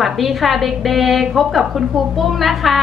วัสดีค่ะเด็กๆ พบกับคุณครูปุ้มนะคะ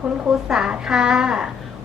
คุณครูสาค่ะ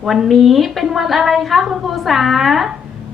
วันนี้เป็นวันอะไรคะคุณครูสา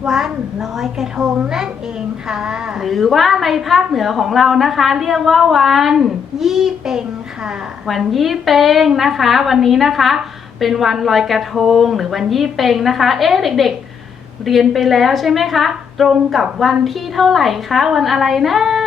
วันลอยกระทงนั่นเองค่ะ หรือว่าในภาคเหนือของเรานะคะ เรียกว่าวัน ยี่เป็งค่ะ วันยี่เป้งนะคะ วันนี้นะคะ เป็นวันลอยกระทงหรือวันยี่เป้งนะคะ เอ๊ะเด็ก ๆ เรียนไปแล้วใช่ไหมคะ ตรงกับวันที่เท่าไหร่คะวันอะไรนะ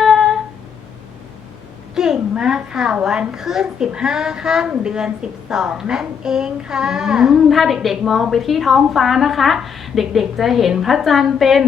เก่ งมากค่ะ วันขึ้น 15ค่ำเดือน 12 นั่นเองค่ะ อืมถ้าเด็กๆมองไปที่ท้องฟ้านะคะ เด็กๆจะเห็นพระจันทร์เป็น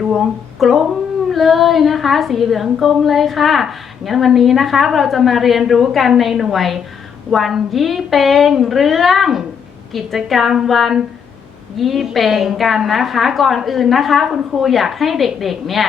ดวงกลมเลยนะคะ สีเหลืองกลมเลยค่ะงั้นวันนี้นะคะเราจะมาเรียนรู้กันในหน่วย วันยี่เปงเรื่อง กิจกรรมวันยี่เปงกันนะคะ ก่อนอื่นนะคะ คุณครูอยากให้เด็กๆเนี่ย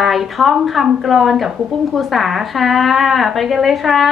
ไปท่องคำกรอนกับครูปุ้มครูสาค่ะ ไปกันเลยค่ะ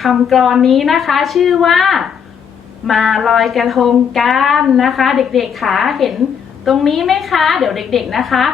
คำกรอนนี้นะคะ ชื่อว่า มาลอยกระทงกันนะคะ เด็กๆคะเห็นตรงนี้ไหมคะ เดี๋ยวเด็ก ๆนะคะ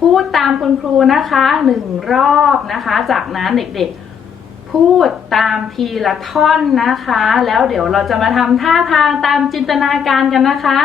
พูดตามคุณครูนะคะหนึ่งรอบนะคะ จากนั้นเด็กๆพูดตามทีละท่อนนะคะ แล้วเดี๋ยวเราจะมาทำท่าทางตามจินตนาการกันนะคะ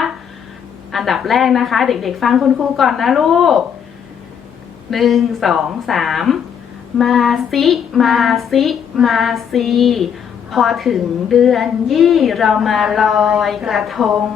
อันดับแรกนะคะ เด็กๆ ฟังคุณครูก่อนนะลูกหนึ่งสองสามมาสิมาสิมาซีพอถึงเดือนยี่เรามาลอยกระทง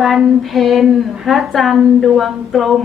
วันเพ็ญพระจันทร์ดวงกลม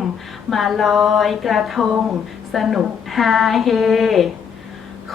มาลอยกระทง สนุกฮาเฮ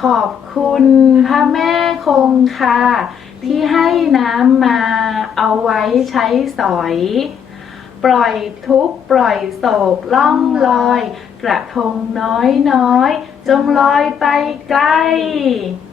ขอบคุณพระแม่คงคาที่ให้น้ำมาเอาไว้ใช้สอย ปล่อยทุกปล่อยโศกล่องลอย กระทงน้อยน้อย จงลอยไปไกล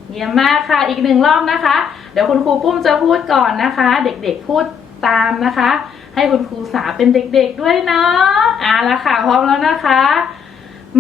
เยี่ยมมากค่ะอีกหนึ่งรอบนะคะ เดี๋ยวคุณครูปุ้มจะพูดก่อนนะคะ เด็กๆพูดตามนะคะ ให้คุณครูสาเป็นเด็กๆด้วยเนาะอ่าละค่ะพร้อมแล้วนะคะ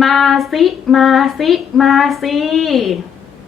มาสิมาสิมาสิ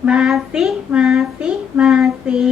มาสิ มาสิ มาสิ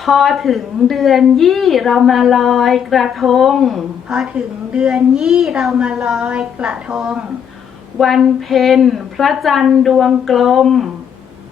พอถึงเดือนยี่เรามาลอยกระทง พอถึงเดือนยี่เรามาลอยกระทง วันเพ็ญพระจันทร์ดวงกลม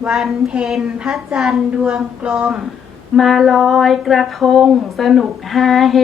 วันเพ็ญพระจันทร์ดวงกลม มาลอยกระทง สนุกฮาเฮ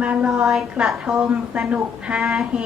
มาลอยกระทงสนุกฮาเฮ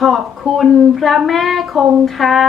ขอบคุณพระแม่คงคา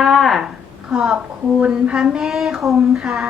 ขอบคุณพระแม่คงคา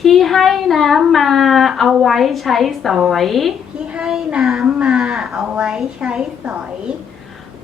ที่ให้น้ำมาเอาไว้ใช้สอย ที่ให้น้ำมาเอาไว้ใช้สอย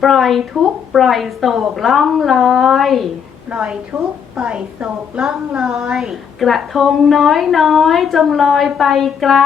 ปล่อยทุกข์ปล่อยโศกล่องลอย ปล่อยทุกข์ปล่อยโศกล่องลอย กระทงน้อยน้อยๆจงลอยไปไกล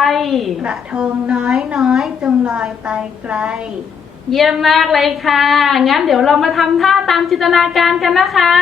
กระทงน้อยน้อยๆจงลอยไปไกล เยี่ยมมากเลยค่ะ งั้นเดี๋ยวเรามาทำท่าตามจินตนาการกันนะคะ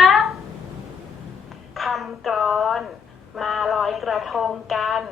คำกรอน มาลอยกระทงกัน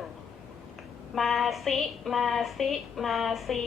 มาสิมาสิมาซี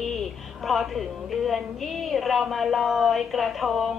พอถึงเดือนยี่เรามาลอยกระทง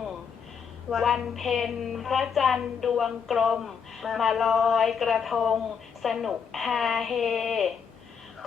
วันเพ็ญพระจันทร์ดวงกลม มาลอยกระทง สนุกฮาเฮ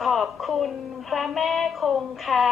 ขอบคุณพระแม่คงคา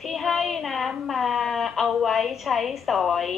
ที่ให้น้ำมาเอาไว้ใช้สอย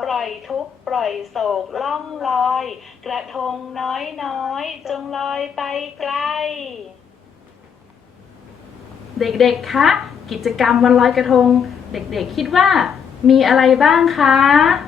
ปล่อยทุกข์ปล่อยโศกล่องลอย กระทงน้อยน้อยๆจงลอยไปไกล เด็กๆ คะ กิจกรรมวันลอยกระทง เด็กๆ คิดว่า มีอะไรบ้างคะ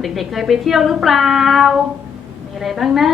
เด็กๆ เคยไปเที่ยวหรือเปล่า มีอะไรบ้างนะ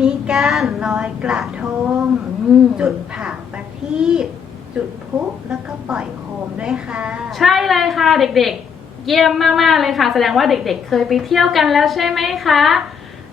มีการลอยกระทง อืม จุดผางประทีปจุดพลุแล้วก็ปล่อยโคมด้วยค่ะ ใช่เลยค่ะเด็กๆ เยี่ยมมากๆเลยค่ะ แสดงว่าเด็กๆ เคยไปเที่ยวกันแล้วใช่ไหมคะ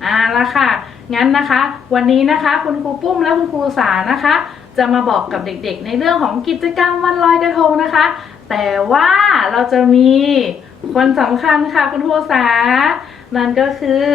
อ่าละค่ะ งั้นนะคะ วันนี้นะคะคุณครูปุ้มและคุณครูสานะคะ จะมาบอกกับเด็กๆ ในเรื่องของกิจกรรมวันลอยกระทงนะคะ แต่ว่าเราจะมีคนสำคัญค่ะคุณครูสานั่นก็คือ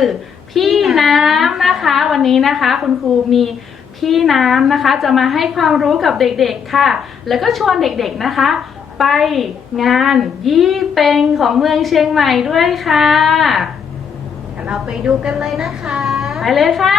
พี่น้ำนะคะ วันนี้นะคะ คุณครูมีพี่น้ำนะคะ จะมาให้ความรู้กับเด็กๆค่ะ แล้วก็ชวนเด็กๆนะคะ ไปงานยี่เป็งของเมืองเชียงใหม่ด้วยค่ะเดี๋ยวเราไปดูกันเลยนะคะ ไปเลยค่ะ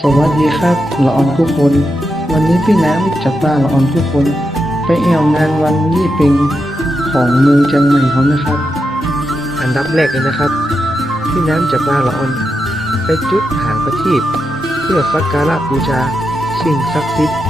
สวัสดีครับละออนทุกคน วันนี้พี่น้ำจะพาละออนทุกคน ไปแอวงานวันยี่เป็งของเมืองเชียงใหม่เขานะครับ อันดับแรกเลยนะครับ พี่น้ำจะพาละออน ไปจุดหางประทีปเพื่อสักการะบูชาสิ่งศักดิ์สิทธิ์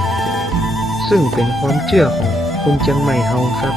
ซึ่งเป็นความเชื่อของ คนเชียงใหม่เฮาครับ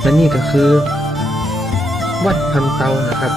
และนี่ก็คือ วัดพันเตานะครับ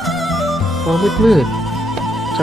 พอมืดๆ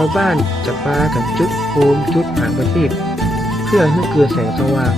าวบ้านจะปากันจุดโคมจุดหางประทีปเพื่อให้เกิดแสงสว่าง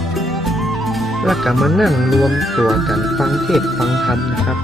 แล้วก็มานั่งรวมตัวกันฟังเทศฟังธรรมนะครับ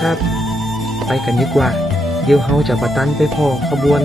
ครับ ไปกันดีกว่า เดี๋ยวเราจะประตันไปพอขบวน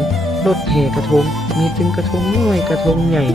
รถแห่กระทง มีถึงกระทงน้อยกระทงใหญ่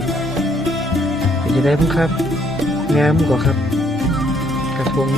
เป็นจะได้พ้งครับ งามกว่าครับ ระพง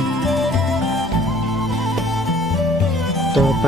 ต่อไป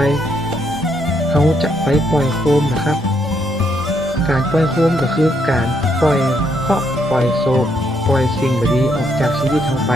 เขาจะไปปล่อยโคมนะครับ การปล่อยโคมก็คือการปล่อยเคาะปล่อยโศกปล่อยสิ่งบดีออกจากชีวิตเราไป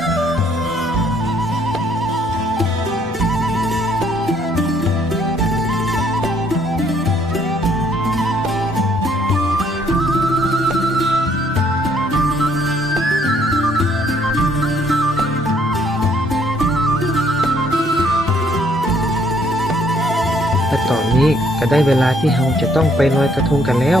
นี้ก็ได้เวลาที่เราจะต้องไปลอยกระทงกันแล้ว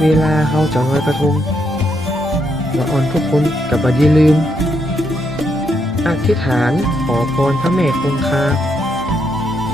เวลาเราจะลอยกระทงละอ่อนทุกคนกับบอย่าลืม อธิษฐานขอพรพระแม่คงคา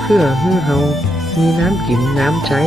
เพื่อให้เรามีน้ำกินน้ำใช้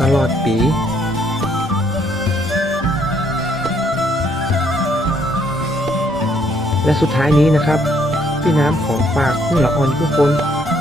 ตลอดปีและสุดท้ายนี้นะครับ พี่น้ำของฝากให้ละอ่อนทุกคน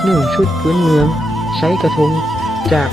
หนึ่งชุดพื้นเมือง ใช้กระทงจาก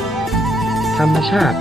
ธรรมชาติ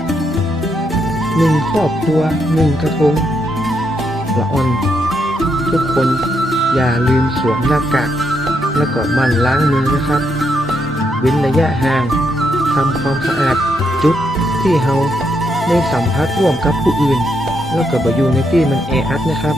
หนึ่งครอบครัวหนึ่งกระทงละอ่อน ทุกคนอย่าลืมสวมหน้ากากและก็มันล้างมือนะครับ เว้นระยะห่างทำความสะอาดจุดที่เราได้สัมผัสร่วมกับผู้อื่น แล้วก็บอยู่ในที่มันแออัดนะครับ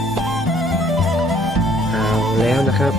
เอาแล้วนะครับ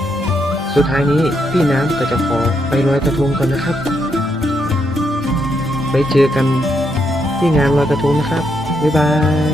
สุดท้ายนี้พี่น้ำก็จะขอไปลอยกระทงก่อนนะครับ ไปเจอกันที่งานลอยกระทงนะครับ บ๊ายบาย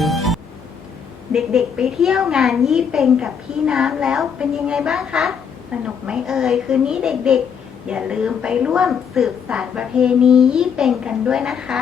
เด็กๆ ไปเที่ยวงานยี่เป็งกับพี่น้ำแล้วเป็นยังไงบ้างคะ สนุกไหมเอ่ย คืนนี้เด็กๆ อย่าลืมไปร่วมสืบสานประเพณียี่เป็งกันด้วยนะคะ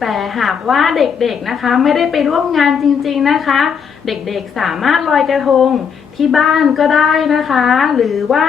แต่หากว่าเด็กๆนะคะไม่ได้ไปร่วมงานจริงๆนะคะ เด็กๆสามารถลอยกระทงที่บ้านก็ได้นะคะ หรือว่า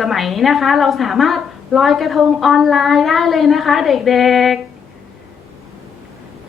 สมัยนี้นะคะเราสามารถลอยกระทงออนไลน์ได้เลยนะคะ เด็กๆ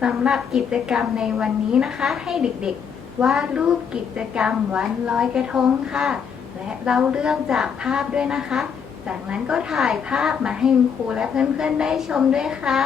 สำหรับกิจกรรมในวันนี้นะคะ ให้เด็กๆวาดรูปกิจกรรมวันลอยกระทงค่ะ และเล่าเรื่องจากภาพด้วยนะคะ จากนั้นก็ถ่ายภาพมาให้คุณครูและเพื่อนๆได้ชมด้วยค่ะ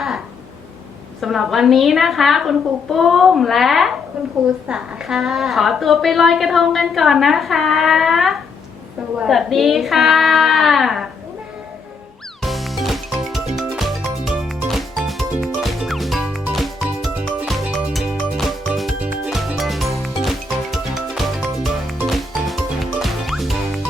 สำหรับวันนี้นะคะ คุณครูปุ้มและคุณครูสาค่ะ ขอตัวไปลอยกระทงกันก่อนนะคะสสวัสดีค่ะ